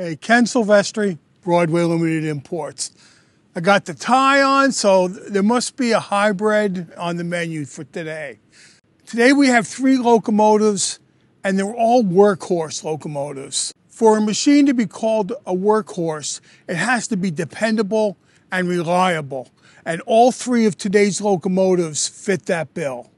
Hey, Ken Silvestri, Broadway Limited Imports. I got the tie on, so there must be a hybrid on the menu for today. Today we have three locomotives, and they're all workhorse locomotives. For a machine to be called a workhorse, it has to be dependable and reliable, and all three of today's locomotives fit that bill.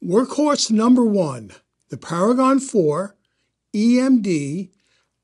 Workhorse number one, the Paragon 4 EMD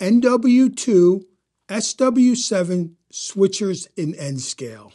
NW2 SW7 switchers in N scale.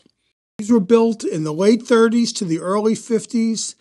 These were built in the late 30s to the early 50s,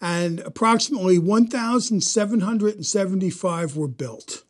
and approximately 1,775 were built.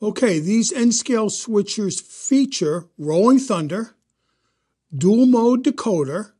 Okay, these N scale switchers feature Rolling Thunder, dual mode decoder,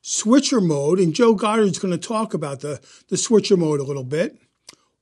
switcher mode, and Joe Goddard's going to talk about the, the switcher mode a little bit,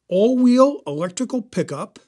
all wheel electrical pickup,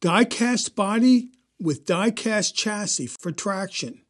die cast body with die cast chassis for traction,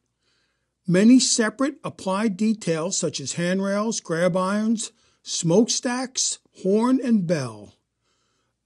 many separate applied details such as handrails, grab irons, smokestacks, horn, and bell.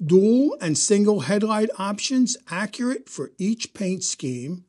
Dual and single headlight options accurate for each paint scheme.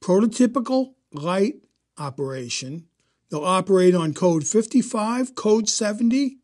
Prototypical light operation. They'll operate on code 55, code 70,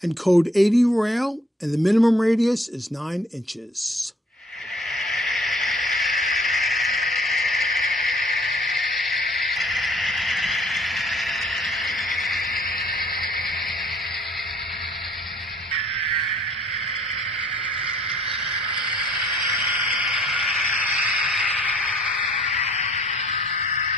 and code 80 rail, and the minimum radius is 9 inches.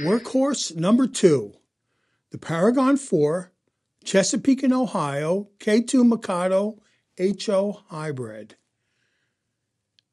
Workhorse number two, the Paragon 4, Chesapeake and Ohio, K2 Mikado HO hybrid.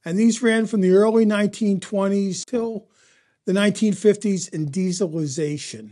And these ran from the early 1920s till the 1950s in dieselization.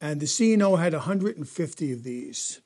And the C&O had 150 of these.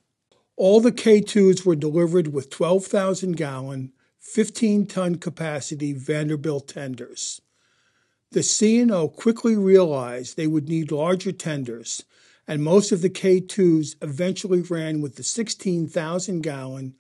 All the K2s were delivered with 12,000 gallon, 15 ton capacity Vanderbilt tenders. The C&O quickly realized they would need larger tenders, and most of the K2s eventually ran with the 16,000 gallon,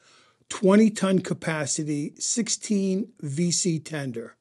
20 ton capacity 16 VC tender.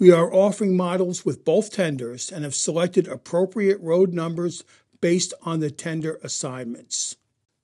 We are offering models with both tenders and have selected appropriate road numbers based on the tender assignments.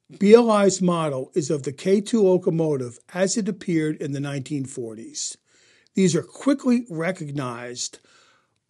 BLI's model is of the K2 locomotive as it appeared in the 1940s. These are quickly recognized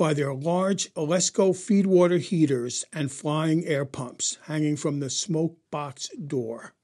by their large Elesco feedwater heaters and flying air pumps hanging from the smoke box door.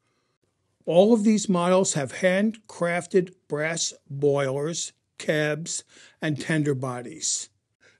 All of these models have handcrafted brass boilers, cabs, and tender bodies.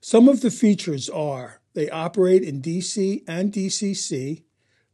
Some of the features are they operate in DC and DCC,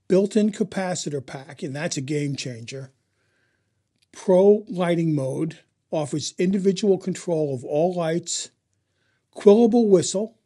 built in capacitor pack, and that's a game changer. Pro lighting mode offers individual control of all lights, quillable whistle,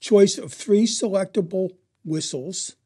choice of three selectable whistles,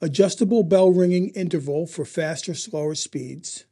adjustable bell ringing interval for faster, slower speeds,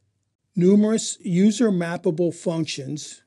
numerous user mappable functions,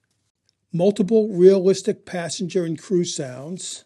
multiple realistic passenger and crew sounds,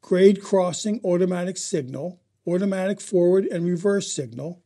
grade crossing automatic signal, automatic forward and reverse signal,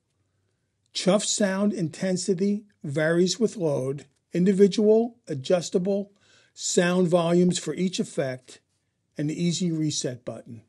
chuff sound intensity varies with load, individual, adjustable, sound volumes for each effect, and the easy reset button.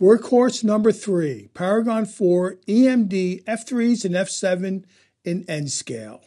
Workhorse number three, Paragon 4 EMD F3s and F7 in N scale.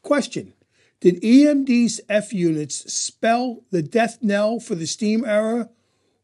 Question Did EMD's F units spell the death knell for the steam era,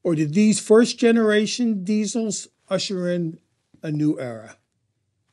or did these first generation diesels usher in a new era?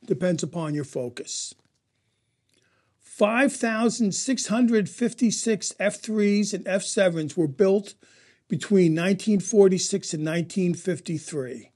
Depends upon your focus. 5,656 F3s and F7s were built between 1946 and 1953.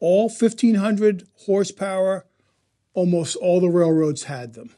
All 1,500 horsepower, almost all the railroads had them.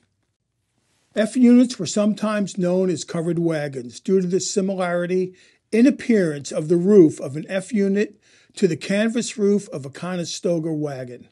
F units were sometimes known as covered wagons due to the similarity in appearance of the roof of an F unit to the canvas roof of a Conestoga wagon.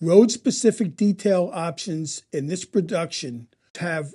Road specific detail options in this production have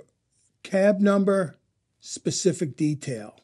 cab number specific detail.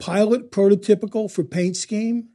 Pilot prototypical for paint scheme.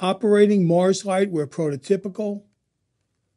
Operating Mars light where prototypical.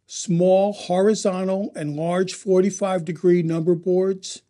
Small horizontal and large 45 degree number boards.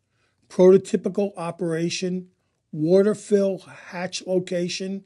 Prototypical operation. Water fill hatch location.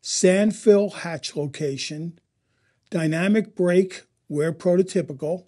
Sand fill hatch location. Dynamic brake where prototypical.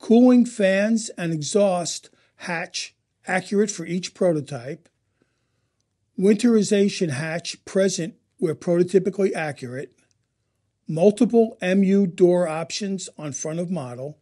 Cooling fans and exhaust hatch accurate for each prototype winterization hatch present where prototypically accurate, multiple MU door options on front of model,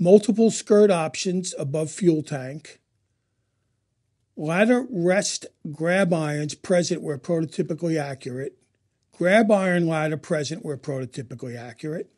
multiple skirt options above fuel tank, ladder rest grab irons present where prototypically accurate, grab iron ladder present where prototypically accurate,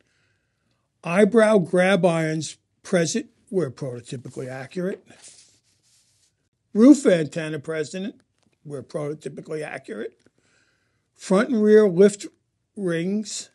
eyebrow grab irons present where prototypically accurate, roof antenna present were prototypically accurate. Front and rear lift rings,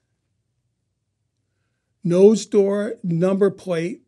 nose door number plate,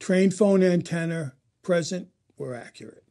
train phone antenna present were accurate.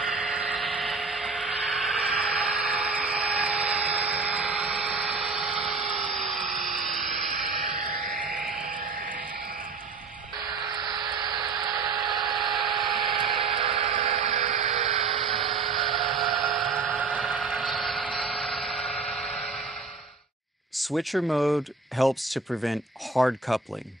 Switcher mode helps to prevent hard coupling.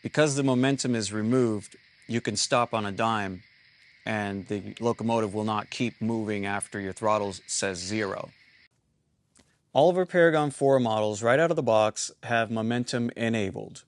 Because the momentum is removed, you can stop on a dime and the locomotive will not keep moving after your throttle says zero. All of our Paragon 4 models right out of the box have momentum enabled.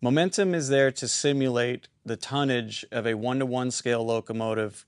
Momentum is there to simulate the tonnage of a one to one scale locomotive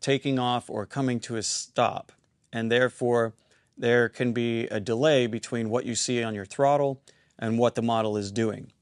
taking off or coming to a stop, and therefore there can be a delay between what you see on your throttle and what the model is doing.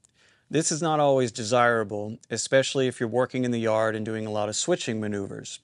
This is not always desirable, especially if you're working in the yard and doing a lot of switching maneuvers.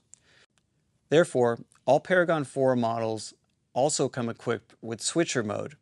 Therefore, all Paragon 4 models also come equipped with switcher mode.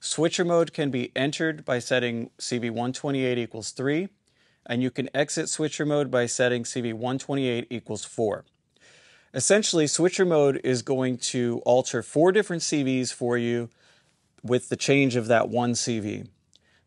Switcher mode can be entered by setting CV128 equals 3, and you can exit switcher mode by setting CV128 equals 4. Essentially, switcher mode is going to alter four different CVs for you with the change of that one CV.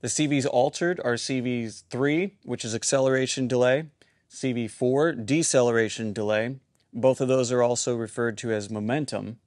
The CVs altered are CVs 3, which is acceleration delay, CV4, deceleration delay. Both of those are also referred to as momentum.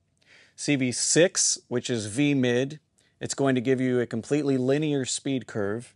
CV6, which is V mid, it's going to give you a completely linear speed curve.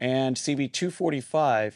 And CV245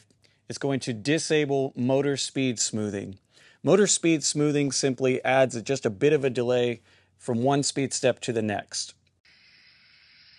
is going to disable motor speed smoothing. Motor speed smoothing simply adds just a bit of a delay from one speed step to the next.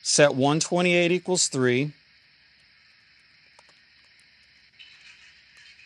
Set 128 equals 3.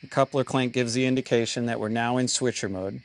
The coupler clank gives the indication that we're now in switcher mode.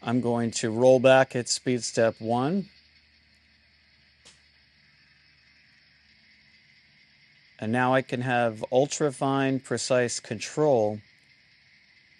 I'm going to roll back at speed step 1. And now I can have ultra fine, precise control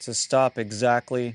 to stop exactly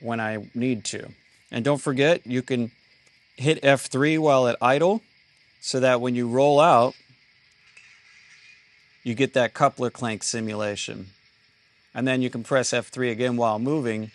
when I need to. And don't forget, you can hit F3 while at idle so that when you roll out, you get that coupler clank simulation. And then you can press F3 again while moving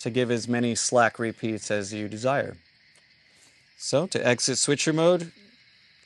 to give as many slack repeats as you desire. So to exit switcher mode,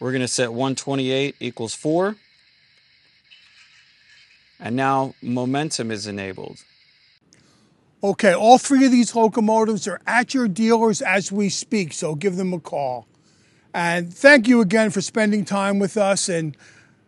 we're going to set 128 equals 4. And now momentum is enabled. Okay, all three of these locomotives are at your dealers as we speak, so give them a call. And thank you again for spending time with us. And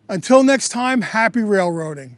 until next time, happy railroading.